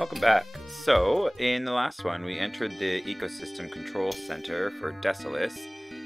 Welcome back. So, in the last one, we entered the Ecosystem Control Center for Dezolis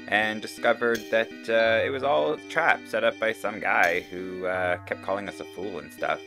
and discovered that uh, it was all a trap set up by some guy who uh, kept calling us a fool and stuff.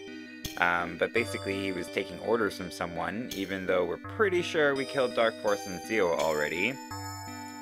Um, but basically, he was taking orders from someone, even though we're pretty sure we killed Dark Force and Zio already.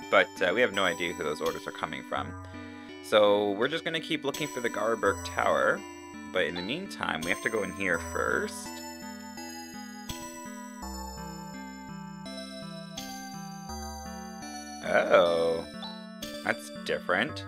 But uh, we have no idea who those orders are coming from. So we're just going to keep looking for the Garuberk Tower. But in the meantime, we have to go in here first. Oh, that's different.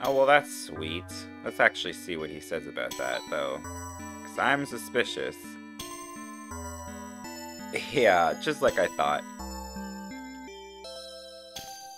Oh, well, that's sweet. Let's actually see what he says about that, though. Because I'm suspicious. Yeah, just like I thought.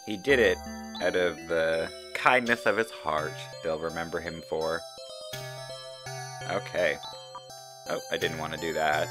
He did it out of the kindness of his heart, they'll remember him for. Okay. Oh, I didn't want to do that.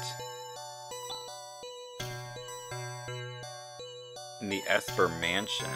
In the Esper Mansion.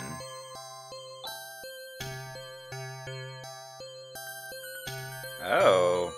Oh.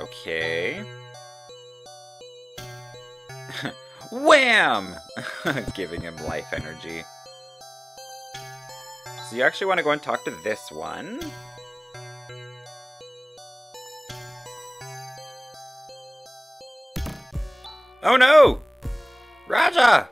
Okay. Wham! Giving him life energy. So you actually want to go and talk to this one? Oh no! Raja!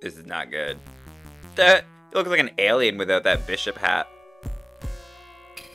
This is not good. That looks like an alien without that bishop hat.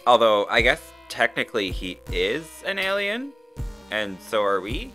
Although, I guess technically he is an alien, and so are we?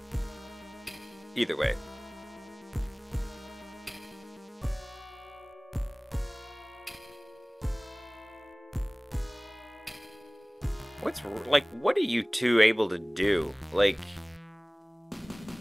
Either way. What's, like, what are you two able to do? Like,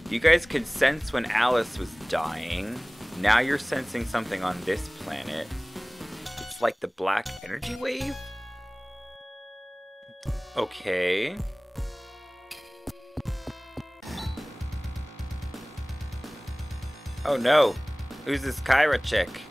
you guys could sense when Alice was dying. Now you're sensing something on this planet. It's like the black energy wave? Okay. Oh no. Who's this Kyra chick?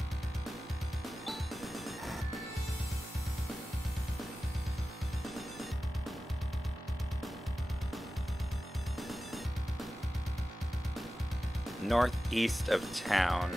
Northeast of town.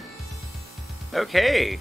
Okay.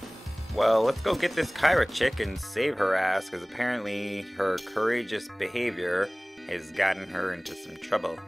Well, let's go get this Kyra chick and save her ass, because apparently her courageous behavior has gotten her into some trouble.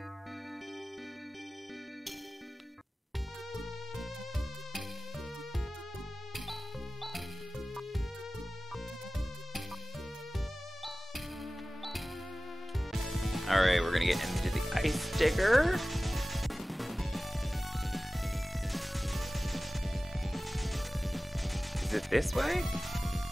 This way?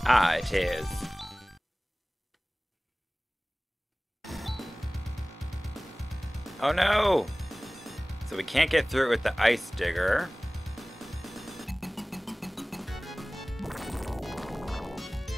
Ah, it is. Oh no! So we can't get through it with the ice digger.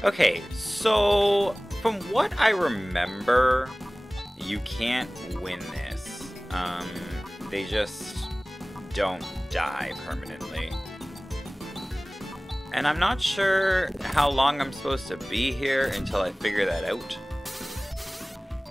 Okay, so from what I remember, you can't win this. Um, they just don't die permanently. And I'm not sure how long I'm supposed to be here until I figure that out.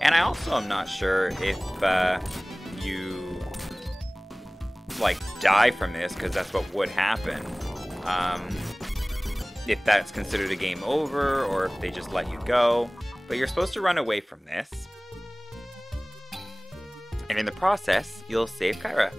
And I also am not sure if uh, you like die from this, because that's what would happen. Um, if that's considered a game over, or if they just let you go. But you're supposed to run away from this. And in the process, you'll save Kyra.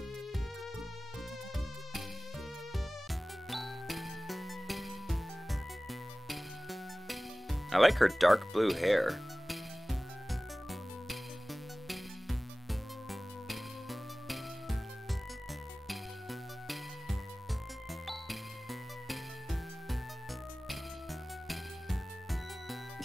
I like her dark blue hair.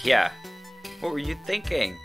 Yeah. What were you thinking?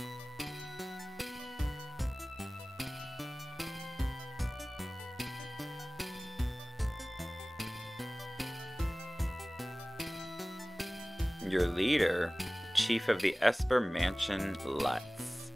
Chief of the Esper Mansion Lutz.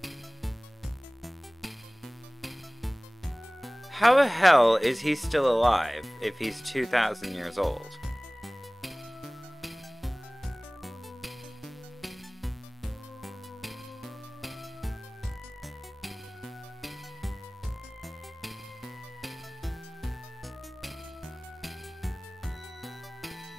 How the hell is he still alive if he's 2,000 years old?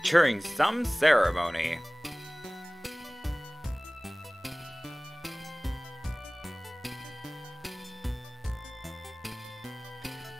During some ceremony.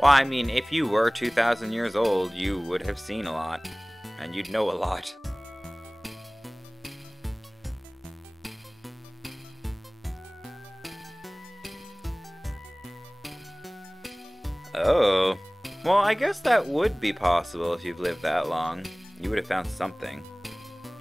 Well, I mean, if you were 2,000 years old, you would have seen a lot. And you'd know a lot. Oh. Well, I guess that would be possible if you've lived that long. You would have found something.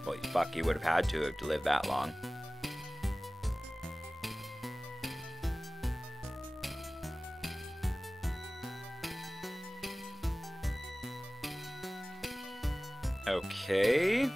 Well, fuck, you would have had to have to live that long. Okay.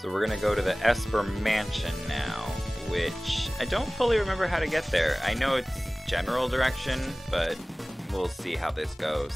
So we're gonna go to the Esper Mansion now, which I don't fully remember how to get there. I know it's general direction, but we'll see how this goes.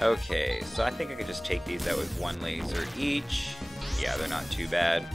Okay, so I think I could just take these out with one laser each. Yeah, they're not too bad.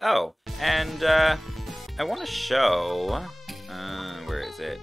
Oh, and uh, I want to show... Uh, where is it?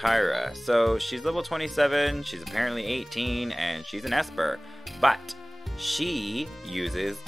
Kyra. So she's level 27, she's apparently 18, and she's an Esper. But she uses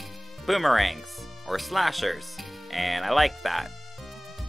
boomerangs, or slashers, and I like that.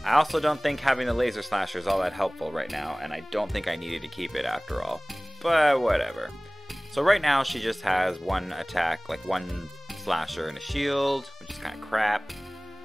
I also don't think having the laser slasher is all that helpful right now, and I don't think I needed to keep it after all. But whatever. So right now she just has one attack, like one slasher and a shield, which is kind of crap.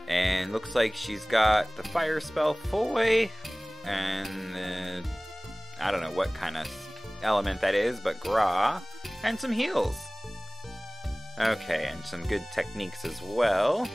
And looks like she's got the fire spell Foy, and uh, I don't know what kind of element that is, but Gra, and some heals. Okay, and some good techniques as well.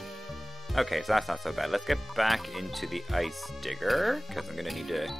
Okay, so that's not so bad. Let's get back into the ice digger, because I'm going to need to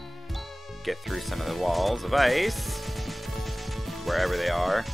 get through some of the walls of ice, wherever they are.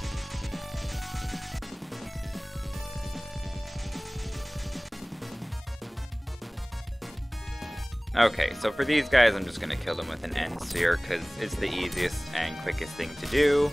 Okay, so for these guys, I'm just going to kill them with an end sphere, because it's the easiest and quickest thing to do.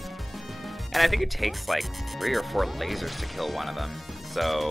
And I think it takes like three or four lasers to kill one of them, so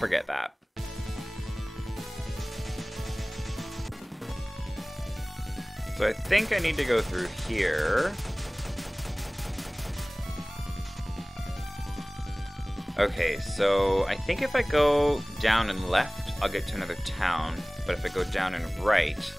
forget that. So I think I need to go through here. Okay, so I think if I go down and left, I'll get to another town. But if I go down and right,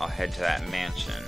I'll head to that mansion.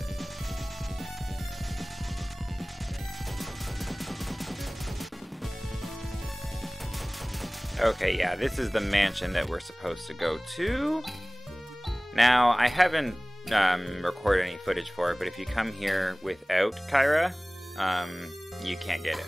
Okay, yeah, this is the mansion that we're supposed to go to. Now, I haven't um, recorded any footage for it, but if you come here without Kyra, um, you can't get him.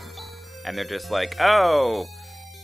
And they're just like, oh,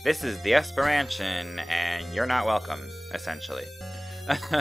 this is the Esper Mansion, and you're not welcome, essentially.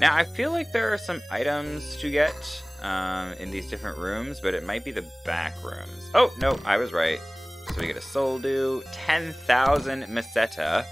now, I feel like there are some items to get um, in these different rooms, but it might be the back rooms. Oh, no, I was right. So we get a Sol Dew, 10,000 Meseta,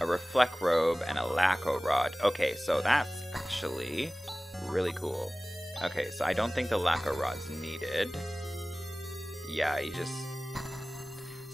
a Reflect Robe, and a Lacquer Rod. Okay, so that's actually really cool. Okay, so I don't think the Lacquer Rod's needed. Yeah, you just...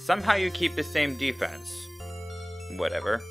Somehow you keep the same defense. Whatever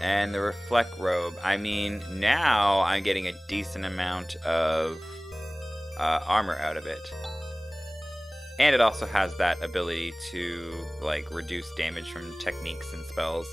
and the reflect robe. I mean, now I'm getting a decent amount of uh, armor out of it. And it also has that ability to, like, reduce damage from techniques and spells.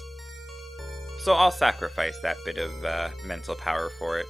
So I'll sacrifice that bit of uh, mental power for it.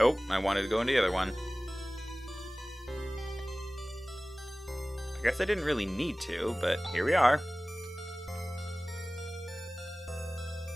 Oh, I wanted to go into the other one. I guess I didn't really need to, but here we are.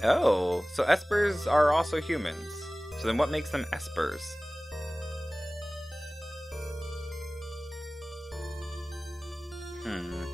Oh, so espers are also humans. So then what makes them espers? Hmm.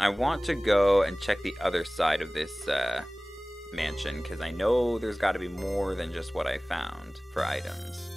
I want to go and check the other side of this uh, mansion because I know there's got to be more than just what I found for items.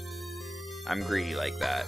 I'm greedy like that.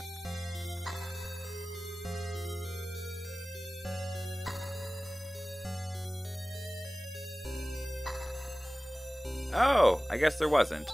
oh, I guess there wasn't.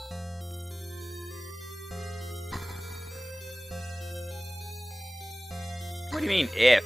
What do you mean, if?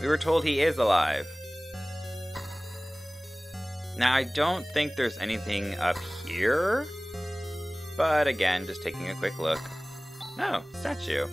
We were told he is alive. Now, I don't think there's anything up here. But again, just taking a quick look. No, statue.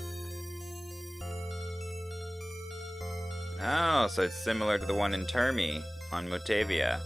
Oh, so it's similar to the one in Termi on Motavia.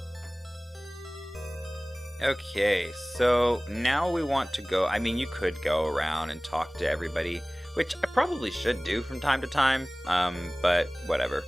Okay, so now we want to go. I mean, you could go around and talk to everybody, which I probably should do from time to time, um, but whatever.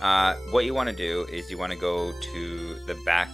Uh, what you want to do is you want to go to the back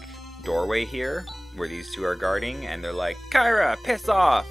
doorway here, where these two are guarding, and they're like, Kyra, piss off!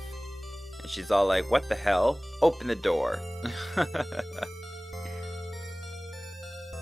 And she's all like, what the hell? Open the door.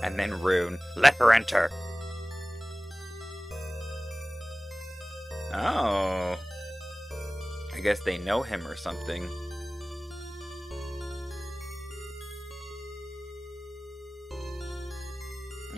and then Rune, let her enter. Oh. I guess they know him or something.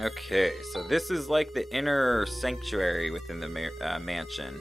Okay, so this is like the inner sanctuary within the ma uh, mansion.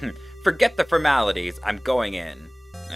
Hmm, forget the formalities, I'm going in.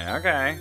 Okay.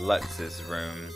Lutz's room.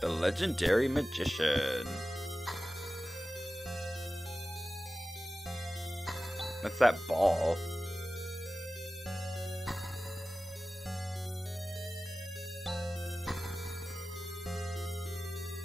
The legendary magician. What's that ball?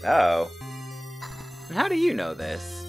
Oh. How do you know this?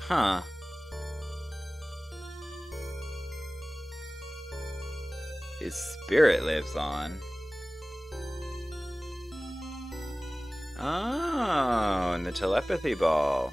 Huh. His spirit lives on. Oh, and the telepathy ball.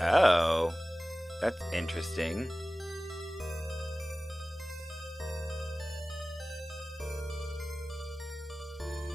Oh, that's interesting.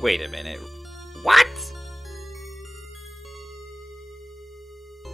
Wait a minute.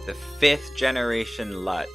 The fifth generation Lutz.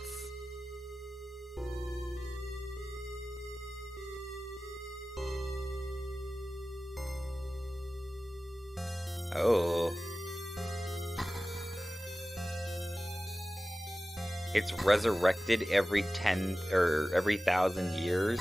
Oh. It's resurrected every 10 or every thousand years.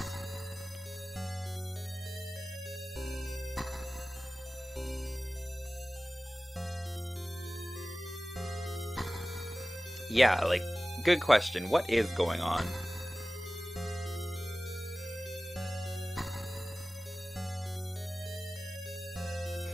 Yeah, like, good question. What is going on?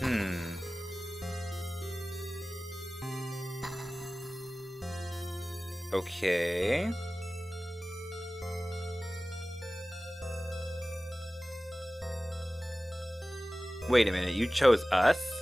Hmm. Okay. Wait a minute, you chose us?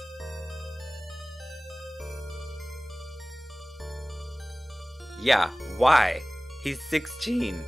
Yeah, why? He's 16.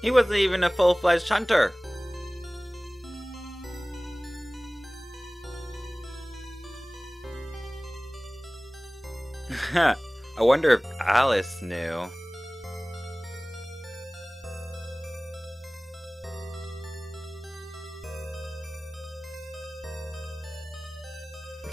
He wasn't even a full-fledged hunter. I wonder if Alice knew.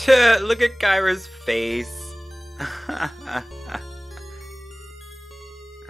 Look at Kyra's face.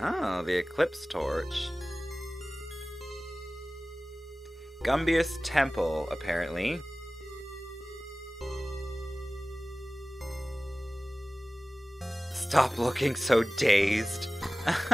Oh, the Eclipse Torch. Gumbious Temple, apparently. Stop looking so dazed.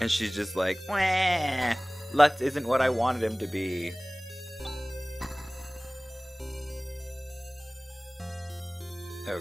and she's just like, Wah! Lutz isn't what I wanted him to be.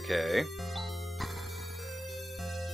Okay.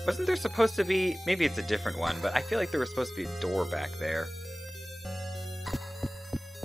Wasn't there supposed to be... Maybe it's a different one, but I feel like there was supposed to be a door back there.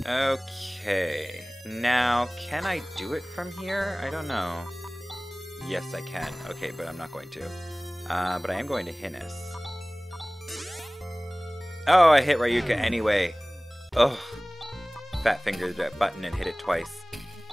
Okay. Now, can I do it from here? I don't know. Yes, I can. Okay, but I'm not going to. Uh, but I am going to Hinas. Oh, I hit Ryuka anyway. Oh, fat fingered that button and hit it twice.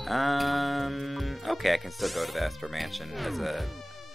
Um, okay, I can still go to the Esper Mansion as a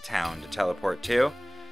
town to teleport to.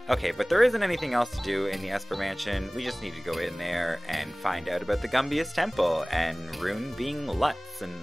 Okay, but there isn't anything else to do in the Esper Mansion. We just need to go in there and find out about the Gumbious Temple and Rune being Lutz and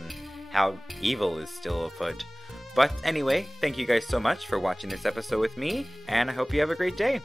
how evil is still afoot. But anyway, thank you guys so much for watching this episode with me, and I hope you have a great day.